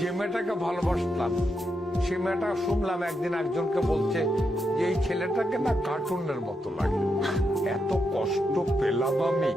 যে মেয়েটাকে ভালোবাসতাম সে মেয়েটা শুনলাম একদিন একজনকে বলছে, যে এই ছেলেটাকে না কার্টুনের মতো লাগে। এত কষ্ট পেলাম আমি।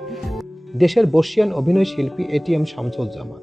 দেশের বর্ষিয়ান অভিনয় শিল্পী এটিএম শামসুজ্জামান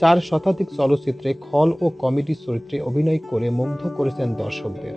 চার শতাধিক চলচ্চিত্রে খল ও কমেডি চরিত্রে অভিনয় করে মুগ্ধ করেছেন দর্শকদের।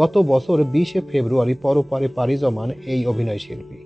গত বছর বিশে ফেব্রুয়ারি পরপারে পাড়ি জমান এই অভিনয় শিল্পী।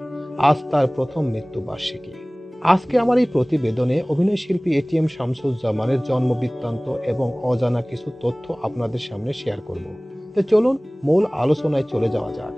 আজ তার প্রথম মৃত্যুবার্ষিকী। আজকে আমার এই প্রতিবেদনে অভিনয় শিল্পী এটিএম শামসুজ্জামানের জন্ম বৃত্তান্ত এবং অজানা কিছু তথ্য আপনাদের সামনে শেয়ার করব। তো চলুন মূল আলোচনায় চলে যাওয়া যাক।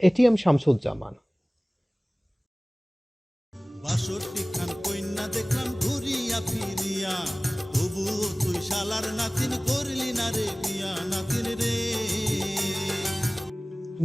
এটিএম শামসুজ্জামান। দেখলাম ঘুরিয়া তুই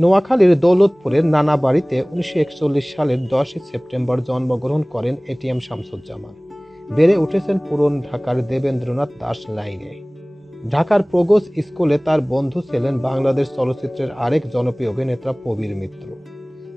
নোয়াখালীর দৌলতপুরের নানা বাড়িতে উনিশশো একচল্লিশ সালের দশই সেপ্টেম্বর জন্মগ্রহণ করেন এটিএম শামসুজ্জামান। বেড়ে উঠেছেন পুরন ঢাকার দেবেন্দ্রনাথ দাস লাইনে। ঢাকার প্রগোজ স্কুলে তার বন্ধু ছিলেন বাংলাদেশ চলচ্চিত্রের আরেক জনপ্রিয় অভিনেতা Probir Mitra.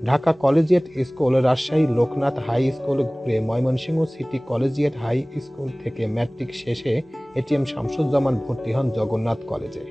Dhaka collegiate school, Rajshahi Loknath high school, ঘুরে Mymensingh city collegiate high school থেকে ম্যাট্রিক শেষে এটিএম শামসুজ্জামান ভর্তি হন জগন্নাথ কলেজে।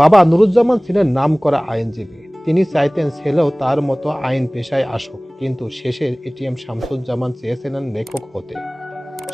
বাবা নুরুজ্জামান ছিলেন নামকরা আইনজীবী। তিনি চাইতেন ছেলেও তার মতো আইন পেশায় আসুক, কিন্তু শেষে এটিএম শামসুজ্জামান চেয়েছিলেন লেখক হতে।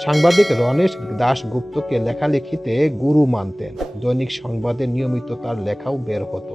সাংবাদিক রণেশ দাশগুপ্তকে লেখালেখিতে গুরু মানতেন। দৈনিক সংবাদে নিয়মিত তার লেখাও বের হতো।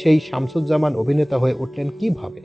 সেই শামসুজ্জামান অভিনেতা হয়ে উঠলেন কীভাবে?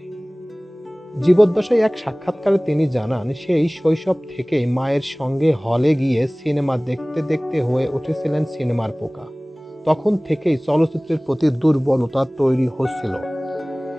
জীবদ্দশায় এক সাক্ষাৎকারে তিনি জানান, সেই শৈশব থেকেই মায়ের সঙ্গে হলে গিয়ে সিনেমা দেখতে দেখতে হয়ে উঠেছিলেন সিনেমার পোকা। তখন থেকেই চলচ্চিত্রের প্রতি দুর্বলতা তৈরি হচ্ছিল।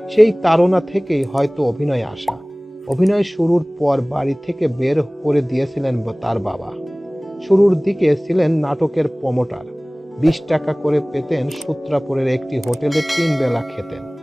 সেই তাড়না থেকেই হয়তো অভিনয়ে আসা। অভিনয় শুরুর পর বাড়ি থেকে বের করে দিয়েছিলেন তার বাবা। শুরুর দিকে ছিলেন নাটকের প্রমোটার। বিশ টাকা করে পেতেন সূত্রাপুরের একটি হোটেলে তিন বেলা খেতেন।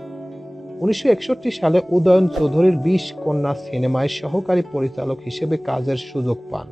উনিশশো একষট্টি সালে উদয়ন চৌধুরীর বিশ কন্যা সিনেমায় সহকারী পরিচালক হিসেবে কাজের সুযোগ পান।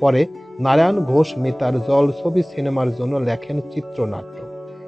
পরে নারায়ণ ঘোষ মিতার জল ছবি সিনেমার জন্য লেখেন চিত্রনাট্য।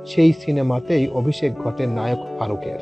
সেই সিনেমাতেই অভিষেক ঘটে নায়ক ফারুকের।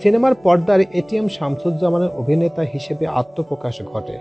সিনেমার পর্দার এটিএম শামসুজ্জামানের অভিনেতা হিসেবে আত্মপ্রকাশ ঘটে।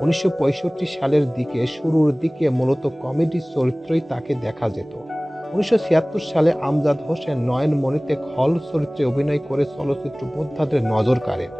উনিশশো পঁয়ষট্টি সালের দিকে শুরুর দিকে মূলত কমেডি চরিত্রই তাকে দেখা যেত। উনিশশো সালে আমজাদ হোসেন নয়নমণিতে খল চরিত্রে অভিনয় করে চলচ্চিত্র বোদ্ধাদের নজর কাড়েন।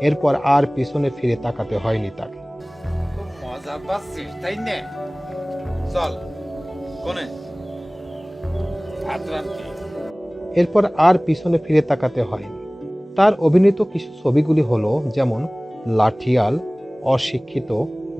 এরপর আর পিছনে ফিরে তাকাতে হয়নি তাকে। এরপর আর পিছনে ফিরে তাকাতে হয়নি। তার অভিনীত কিছু ছবিগুলি হলো যেমন লাঠিয়াল অশিক্ষিত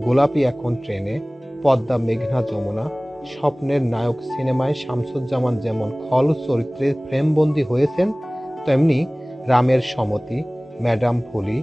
গোলাপি এখন ট্রেনে পদ্মা মেঘনা যমুনা স্বপ্নের নায়ক সিনেমায় শামসুজ্জামান যেমন খল চরিত্রে ফ্রেমবন্দি হয়েছেন, তেমনি রামের সমতি, ম্যাডাম ফুলি,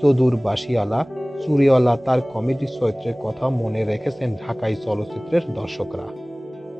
চদুর বাসিয়ালা, চুরিওয়ালা তার কমেডি চরিত্রের কথা মনে রেখেছেন ঢাকাই চলচ্চিত্রের দর্শকরা।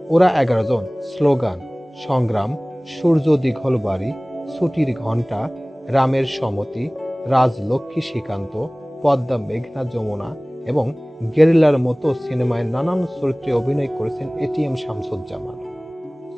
ওরা এগারো জন, স্লোগান, সংগ্রাম, সূর্য দীঘল বাড়ি, ছুটির ঘণ্টা, রামের সমতি, রাজলক্ষ্মী শ্রীকান্ত, পদ্মা মেঘনা যমুনা এবং গেরিলার মতো সিনেমায় নানান চরিত্রে অভিনয় করেছেন এটিএম শামসুজ্জামান।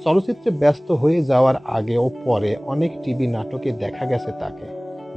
চলচ্চিত্রে ব্যস্ত হয়ে যাওয়ার আগে ও পরে অনেক টিভি নাটকে দেখা গেছে তাকে,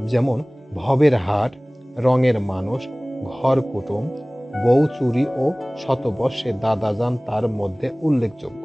যেমন ভবের হাট, রঙের মানুষ, ঘর কুটুম, বউ চুরি ও শতবর্ষে দাদাজান তার মধ্যে উল্লেখযোগ্য।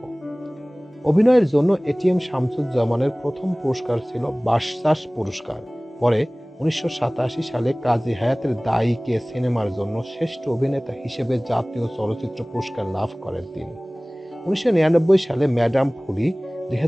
অভিনয়ের জন্য এটিএম শামসুজ্জামানের প্রথম পুরস্কার ছিল বাসচাস পুরস্কার, পরে উনিশশো সাতাশি সালে কাজী হায়াতের দায়ীকে সিনেমার জন্য শ্রেষ্ঠ অভিনেতা হিসেবে জাতীয় চলচ্চিত্র পুরস্কার লাভ করেন তিনি। উনিশশো নিরানব্বই সালে ম্যাডাম ফুলি, দুই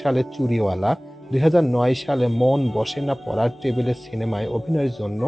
সালে চুরিওয়ালা দু হাজার নয় সালে মন বসে না পড়ার টেবিলে সিনেমায় অভিনয়ের জন্য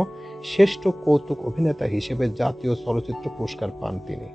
শ্রেষ্ঠ কৌতুক অভিনেতা হিসেবে জাতীয় চলচ্চিত্র পুরস্কার পান তিনি।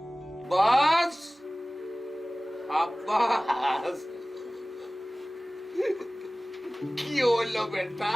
কি হলো বেটা?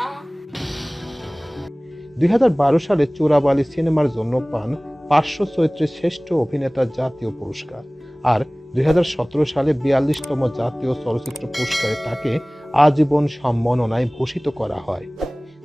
দুই হাজার বারো সালে চোরাবালি সিনেমার জন্য পান পার্শ্ব চরিত্রে শ্রেষ্ঠ অভিনেতা জাতীয় পুরস্কার। আর দুই হাজার সতেরো সালে বিয়াল্লিশতম জাতীয় চলচ্চিত্র পুরস্কারে তাকে আজীবন সম্মাননায় ভূষিত করা হয়।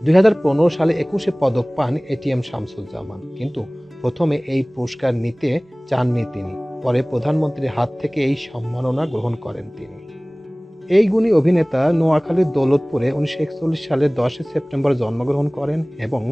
দুই হাজার পনেরো সালে একুশে পদক পান এটিএম শামসুজ্জামান। কিন্তু প্রথমে এই পুরস্কার নিতে চাননি তিনি। পরে প্রধানমন্ত্রীর হাত থেকে এই সম্মাননা গ্রহণ করেন তিনি। এই গুণী অভিনেতা নোয়াখালীর দৌলতপুরে উনিশশো একচল্লিশ সালের দশই সেপ্টেম্বর জন্মগ্রহণ করেন এবং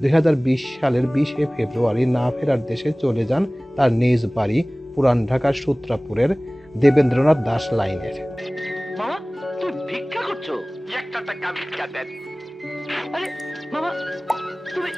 দুই হাজার বিশ সালের বিশে ফেব্রুয়ারি না ফেরার দেশে চলে যান তার নিজ বাড়ি পুরান ঢাকার সূত্রাপুরের দেবেন্দ্রনাথ দাস লাইনের। মামা তুমি ভিক্ষা করছ? একটা টাকা ভিক্ষা দেন। আরে মামা তুমি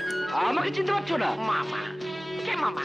আমাকে চিনতে পারছ না? মামা কে মামা?